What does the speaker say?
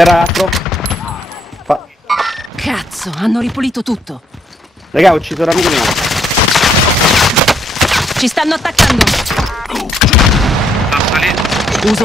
Era l'altro. Fa... Cazzo, hanno ripulito tutto. Raga, ho ucciso l'amico mio. Ci stanno attaccando. Uso